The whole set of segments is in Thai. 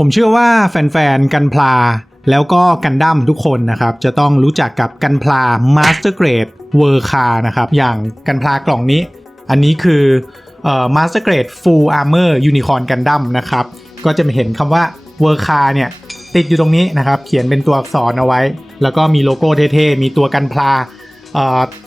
ผมเชื่อว่าแฟนๆ กันพลา แล้วก็กันดั้มทุกคนนะครับ จะต้องรู้จักกับกันพลา Master Grade เวอร์คานะครับ อย่างกันพลากล่องนี้ อันนี้คือเอ่อ Master Grade Full Armor Unicorn Gundam นะครับ ก็จะเห็นคำว่าเวอร์คาเนี่ยติดอยู่ตรงนี้นะครับ เขียนเป็นตัวอักษรเอาไว้ แล้วก็มีโลโก้เท่ๆ มีตัวกันพลา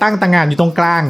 ตั้งต่างงานอยู่ตรงกลาง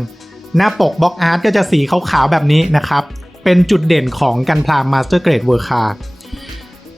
หน้าปกบล็อกอาร์ตก็จะสีขาวๆแบบนี้นะครับ เป็นจุดเด่นของกันพลา Master Grade เวอร์คา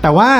แต่ว่า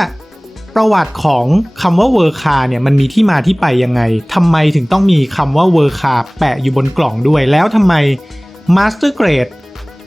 ประวัติของคำว่าเวอร์คาเนี่ยมันมีที่มาที่ไปยังไงทำไมถึงต้องมีคำว่าเวอร์คาแปะอยู่บนกล่องด้วย แล้วทำไม Master Grade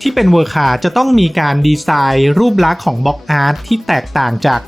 ที่เป็นเวอร์คาจะต้องมีการดีไซน์รูปลักษณ์ของบล็อกอาร์ตที่แตกต่างจาก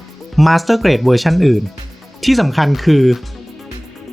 Master Grade เวอร์ชันอื่น ที่สำคัญคือ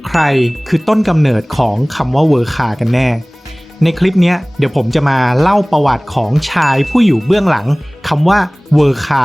ใครคือต้นกำเนิดของคำว่าเวอร์คากันแน่ ในคลิปนี้เดี๋ยวผมจะมาเล่าประวัติของชายผู้อยู่เบื้องหลังคำว่าเวอร์คา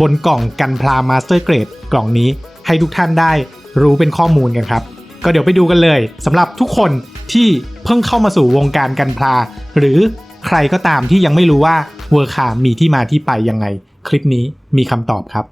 บนกล่องกันพลามาสเตอร์เกรดกล่องนี้ให้ทุกท่านได้รู้เป็นข้อมูลกันครับ ก็เดี๋ยวไปดูกันเลยสำหรับทุกคนที่เพิ่งเข้ามาสู่วงการกันพลา หรือใครก็ตามที่ยังไม่รู้ว่าเวอร์คามีที่มาที่ไปยังไง คลิปนี้มีคำตอบครับ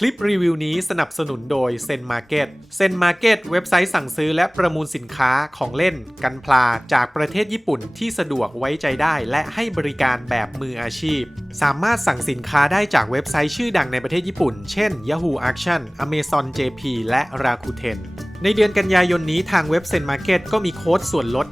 คลิปรีวิวนี้สนับสนุนโดยเซนมาร์เก็ตเซนมาร์เก็ตเว็บไซต์สั่งซื้อและประมูลสินค้าของเล่น กันพลาจากประเทศญี่ปุ่นที่สะดวกไว้ใจได้ และให้บริการแบบมืออาชีพ สามารถสั่งสินค้าได้จากเว็บไซต์ชื่อดังในประเทศญี่ปุ่น เช่น Yahoo Action Amazon JP และ Rakuten ในเดือนกันยายนนี้ทางเว็บเซนมาร์เก็ตก็มีโค้ดส่วนลด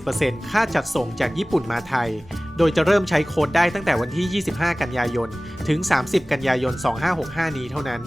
50%ค่าจัดส่งจากญี่ปุ่นมาไทย โดยจะเริ่มใช้โค้ดได้ตั้งแต่วันที่ 25 กันยายน ถึง 30 กันยายน 2565 นี้เท่านั้น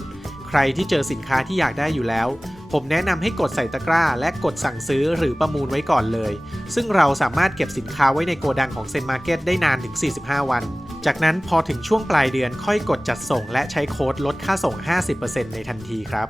ใครที่เจอสินค้าที่อยากได้อยู่แล้ว ผมแนะนำให้กดใส่ตะกร้า และกดสั่งซื้อหรือประมูลไว้ก่อนเลย ซึ่งเราสามารถเก็บสินค้าไว้ในโกดังของเซนมาร์เก็ตได้นานถึง 45 วัน จากนั้นพอถึงช่วงปลายเดือนค่อยกดจัดส่ง และใช้โค้ดลดค่าส่ง 50%ในทันทีครับ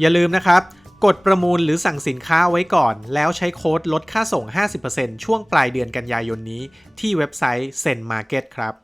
อย่าลืมนะครับ กดประมูลหรือสั่งสินค้าไว้ก่อน แล้วใช้โค้ดลดค่าส่ง 50%ช่วงปลายเดือนกันยายนนี้ ที่เว็บไซต์เซนมาร์เก็ตครับ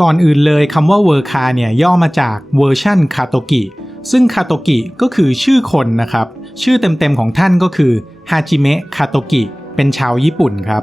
ก่อนอื่นเลยคำว่าเวอร์คาเนี่ยย่อมาจากเวอร์ชันคาโตกิซึ่งคาโตกิก็คือชื่อคนนะครับ ชื่อเต็มๆของท่านก็คือฮาจิเมะคาโตกิเป็นชาวญี่ปุ่นครับ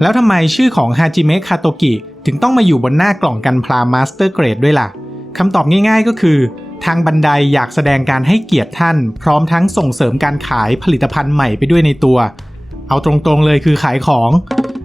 แล้วทำไมชื่อของฮาจิเมะคาโตกิถึงต้องมาอยู่บนหน้ากล่องกันพลามาสเตอร์เกรดด้วยล่ะคำตอบง่ายๆก็คือ ทางบันไดอยากแสดงการให้เกียรติท่าน พร้อมทั้งส่งเสริมการขายผลิตภัณฑ์ใหม่ไปด้วยในตัว เอาตรงๆเลยคือขายของ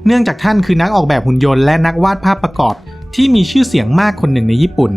เนื่องจากท่านคือนักออกแบบหุ่นยนต์และนักวาดภาพประกอบที่มีชื่อเสียงมากคนหนึ่งในญี่ปุ่น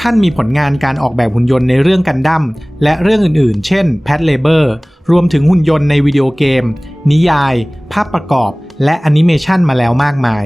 ท่านมีผลงานการออกแบบหุ่นยนต์ในเรื่องกันดั้มและเรื่องอื่นๆ เช่น Pet Labor รวมถึงหุ่นยนต์ในวิดีโอเกม นิยาย ภาพประกอบ และแอนิเมชันมาแล้วมากมาย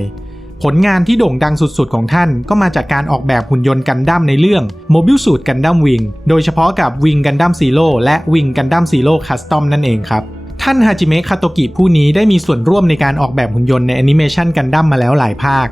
ผลงานที่โด่งดังสุดๆของท่านก็มาจากการออกแบบหุ่นยนต์กันดั้มในเรื่อง Mobile Suit Gundam Wing โดยเฉพาะกับ Wing Gundam Zero และ Wing Gundam Zero Custom นั่นเองครับ ท่านฮาจิเมะคาโตกิผู้นี้ได้มีส่วนร่วมในการออกแบบหุ่นยนต์ในแอนิเมชันกันดั้มมาแล้วหลายภาค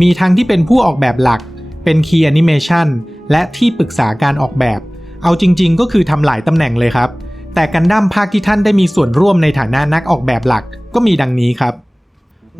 มีทั้งที่เป็นผู้ออกแบบหลัก เป็นคีย์แอนิเมชันและที่ปรึกษาการออกแบบ เอาจริง ๆ ก็คือทำหลายตำแหน่งเลยครับ แต่กันดั้มภาคที่ท่านได้มีส่วนร่วมในฐานะนักออกแบบหลักก็มีดังนี้ครับ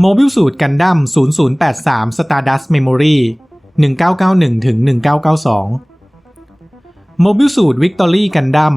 โมบิลสูตรกันดั้ม0083 Stardust Memory 1991ถึง1992 โมบิลสูตรวิกตอรี่กันดั้ม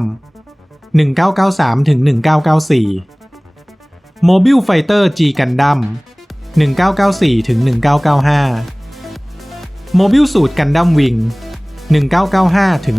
1993ถึง1994 โมบิลไฟเตอร์จีกันดั้ม1994ถึง1995 โมบิลสูตรกันดั้มวิง1995ถึง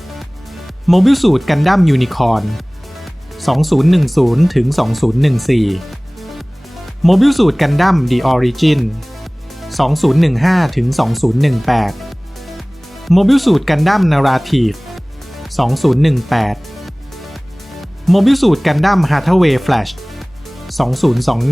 1998 โมบิลสูตรกันดั้มยูนิคอร์น2010ถึง2014 โมบิลสูตรกันดั้ม The Origin 2015ถึง2018 โมบิลสูตรกันดั้มนาราทีฟ2018 โมบิลสูตรกันดั้มฮาร์ทเวย์แฟลช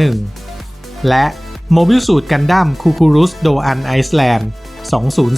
2021 และโมบิลสูตรกันดั้มคูคูรุสโดอันไอซ์แลนด์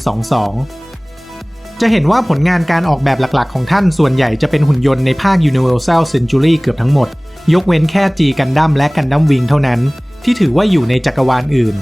2022 จะเห็นว่าผลงานการออกแบบหลักๆของท่านส่วนใหญ่จะเป็นหุ่นยนต์ในภาค Universal Century เกือบทั้งหมด ยกเว้นแค่จีกันดั้มและกันดั้มวิงเท่านั้น ที่ถือว่าอยู่ในจักรวาลอื่น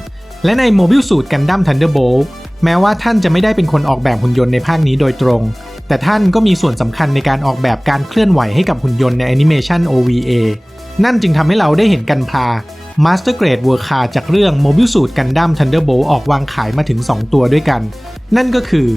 และใน Mobile Suit Gundam Thunderbolt แม้ว่าท่านจะไม่ได้เป็นคนออกแบบหุ่นยนต์ในภาคนี้โดยตรง แต่ท่านก็มีส่วนสำคัญในการออกแบบการเคลื่อนไหวให้กับหุ่นยนต์ในแอนิเมชัน OVA นั่นจึงทำให้เราได้เห็นกันพา Master Grade Work Car จากเรื่อง Mobile Suit Gundam Thunderbolt ออกวางขายมาถึง 2 ตัวด้วยกัน นั่นก็คือ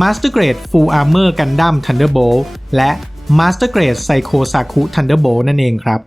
Master Grade Full Armor Gundam Thunderbolt และ Master Grade Psycho Saku Thunderbolt นั่นเองครับ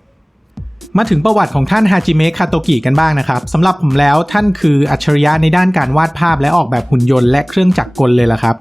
มาถึงประวัติของท่านฮาจิเมะคาโตกิกันบ้างนะครับสำหรับผมแล้วท่านคืออัจฉริยะในด้านการวาดภาพและออกแบบหุ่นยนต์และเครื่องจักรกลเลยล่ะครับ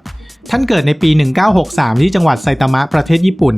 ท่านเกิดในปี 1963 ที่จังหวัดไซตามะประเทศญี่ปุ่น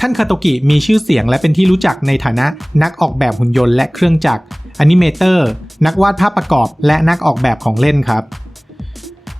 ท่านคาโตกิมีชื่อเสียงและเป็นที่รู้จักในฐานะนักออกแบบหุ่นยนต์และเครื่องจักรอนิเมเตอร์นักวาดภาพประกอบ และนักออกแบบของเล่นครับ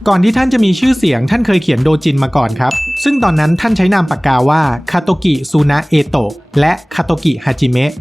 ก่อนที่ท่านจะมีชื่อเสียงท่านเคยเขียนโดจินมาก่อนครับ ซึ่งตอนนั้นท่านใช้นามปากกาว่าคาโตกิซูนะเอโตะและคาโตกิฮาจิเมะ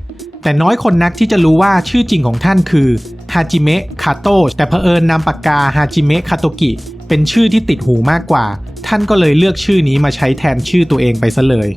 แต่น้อยคนนักที่จะรู้ว่าชื่อจริงของท่านคือฮาจิเมะคาโตะแต่เผอิญนามปากกาฮาจิเมะคาโตกิเป็นชื่อที่ติดหูมากกว่า ท่านก็เลยเลือกชื่อนี้มาใช้แทนชื่อตัวเองไปซะเลย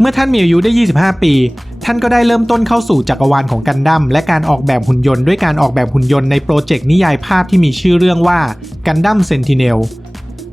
เมื่อท่านมีอายุได้ 25 ปี ท่านก็ได้เริ่มต้นเข้าสู่จักรวาลของกันดั้มและการออกแบบหุ่นยนต์ด้วยการออกแบบหุ่นยนต์ในโปรเจกต์นิยายภาพที่มีชื่อเรื่องว่ากันดั้มเซนติเนล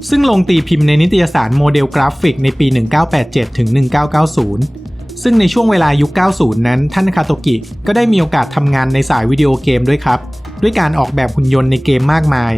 ซึ่งลงตีพิมพ์ในนิตยสารโมเดลกราฟิกในปี 1987 ถึง 1990 ซึ่งในช่วงเวลายุค 90 นั้น ท่านคาโตกิก็ได้มีโอกาสทำงานในสายวิดีโอเกมด้วยครับ ด้วยการออกแบบหุ่นยนต์ในเกมมากมาย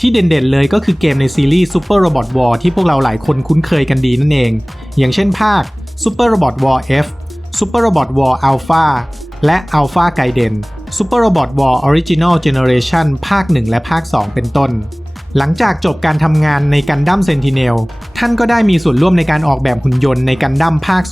ที่เด่นๆเลยก็คือเกมในซีรีส์ Super Robot War ที่พวกเราหลายคนคุ้นเคยกันดีนั่นเอง อย่างเช่นภาค Super Robot War F Super Robot War Alpha และ Alpha Gaiden Super Robot War Original Generation ภาค 1 และภาค 2 เป็นต้น หลังจากจบการทำงานในกันดั้มเซนติเนลท่านก็ได้มีส่วนร่วมในการออกแบบหุ่นยนต์ในกันดั้มภาค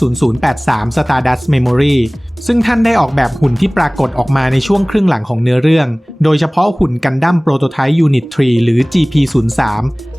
0083 Stardust Memory ซึ่งท่านได้ออกแบบหุ่นที่ปรากฏออกมาในช่วงครึ่งหลังของเนื้อเรื่อง โดยเฉพาะหุ่นกันดั้มโปรโตไทป์ยูนิต3หรือ GP03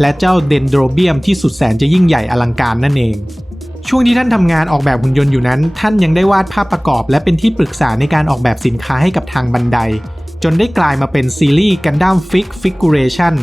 และเจ้าเดนโดรเบียมที่สุดแสนจะยิ่งใหญ่อลังการนั่นเอง ช่วงที่ท่านทำงานออกแบบหุ่นยนต์อยู่นั้น ท่านยังได้วาดภาพประกอบ และเป็นที่ปรึกษาในการออกแบบสินค้าให้กับทางบันไดจนได้กลายมาเป็นซีรีส์กันดั้มฟิกฟิกูเรชัน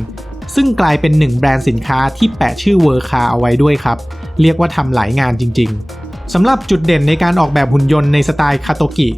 ซึ่งกลายเป็นหนึ่งแบรนด์สินค้าที่แปะชื่อเวอร์คาเอาไว้ด้วยครับ เรียกว่าทำหลายงานจริงๆ สำหรับจุดเด่นในการออกแบบหุ่นยนต์ในสไตล์คาโตกิ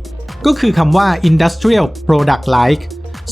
ก็คือคำว่า industrial product like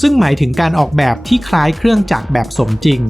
ซึ่งหมายถึงการออกแบบที่คล้ายเครื่องจักรแบบสมจริง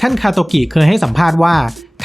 ท่านคาโตกิเคยให้สัมภาษณ์ว่า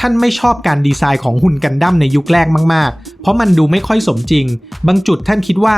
ท่านไม่ชอบการดีไซน์ของหุ่นกันดั้มในยุคแรกมาก ๆ เพราะมันดูไม่ค่อยสมจริง บางจุดท่านคิดว่า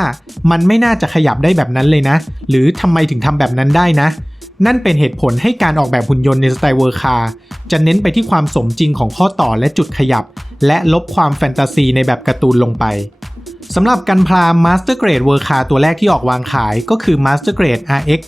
มันไม่น่าจะขยับได้แบบนั้นเลยนะ หรือทำไมถึงทำแบบนั้นได้นะ นั่นเป็นเหตุผลให้การออกแบบหุ่นยนต์ในสไตล์เวอร์คาร์จะเน้นไปที่ความสมจริงของข้อต่อและจุดขยับ และลบความแฟนตาซีในแบบการ์ตูนลงไปสำหรับกันพลาม Master Grade w o r k a ตัวแรกที่ออกวางขายก็คือ Master Grade RX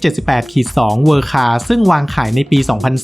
78-2 w o r k a ซึ่งวางขายในปี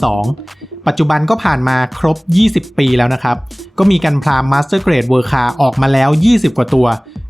2002 ปัจจุบันก็ผ่านมาครบ 20 ปีแล้วนะครับ ก็มีกันพลา Master Grade w o r k a ออกมาแล้ว 20 กว่าตัว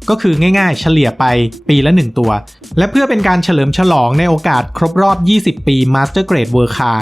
ก็คือง่ายๆ เฉลี่ยไปปีละ 1 ตัว และเพื่อเป็นการเฉลิมฉลองในโอกาสครบรอบ 20 ปี Master Grade w o r k a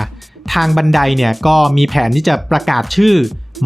ทางบันไดเนี่ยก็มีแผนที่จะประกาศชื่อ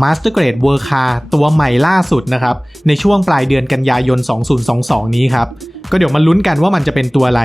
Master Grade w o r k a ตัวใหม่ล่าสุดนะครับ ในช่วงปลายเดือนกันยายน 2022 นี้ครับ ก็เดี๋ยวมาลุ้นกันว่ามันจะเป็นตัวอะไร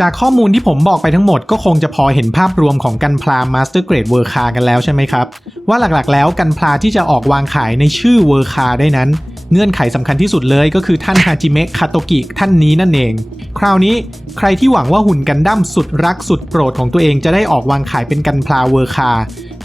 จากข้อมูลที่ผมบอกไปทั้งหมดก็คงจะพอเห็นภาพรวมของกันพลา Master Grade w o r k a กันแล้วใช่ไหมครับ ว่าหลักๆ แล้วกันพลาที่จะออกวางขายในชื่อ w o r k a ได้นั้น เงื่อนไขสำคัญที่สุดเลยก็คือท่านฮาจิเมะคาโตกิท่านนี้นั่นเอง คราวนี้ใครที่หวังว่าหุ่นกันดั้มสุดรักสุดโปรดของตัวเองจะได้ออกวางขายเป็นกันพลาเวอร์คา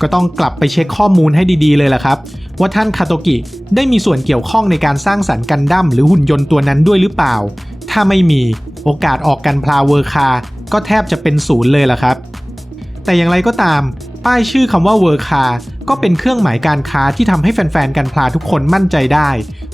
ก็ต้องกลับไปเช็คข้อมูลให้ดีๆเลยล่ะครับ ว่าท่านคาโตกิได้มีส่วนเกี่ยวข้องในการสร้างสรรค์กันดั้มหรือหุ่นยนต์ตัวนั้นด้วยหรือเปล่า ถ้าไม่มีโอกาสออกกันพลาเวอร์คาก็แทบจะเป็นศูนย์เลยล่ะครับ แต่อย่างไรก็ตาม ป้ายชื่อคำว่าเวอร์คาก็เป็นเครื่องหมายการค้าที่ทำให้แฟนๆ กันพลาทุกคนมั่นใจได้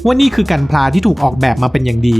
ว่านี่คือกันพลาที่ถูกออกแบบมาเป็นอย่างดี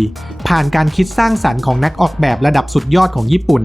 ผ่านการคิดสร้างสรรค์ของนักออกแบบระดับสุดยอดของญี่ปุ่น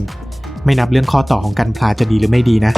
ไม่นับเรื่องข้อต่อของกันพลาจะดีหรือไม่ดีนะ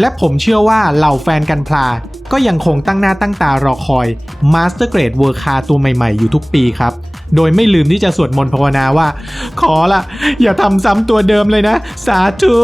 และผมเชื่อว่าเหล่าแฟนกันพลาก็ยังคงตั้งหน้าตั้งตารอคอย Master Grade w o r k a ตัวใหม่ๆ อยู่ทุกปีครับ โดยไม่ลืมที่จะสวดมนต์ภาวนาว่า ขอละอย่าทำซ้ำตัวเดิมเลยนะ สาธุ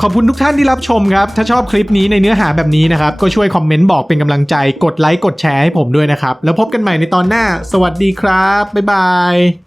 ขอบคุณทุกท่านที่รับชมครับ ถ้าชอบคลิปนี้ในเนื้อหาแบบนี้นะครับ ก็ช่วยคอมเมนต์บอกเป็นกำลังใจ กดไลค์ กดแชร์ให้ผมด้วยนะครับ แล้วพบกันใหม่ในตอนหน้า สวัสดีครับ บ๊ายบาย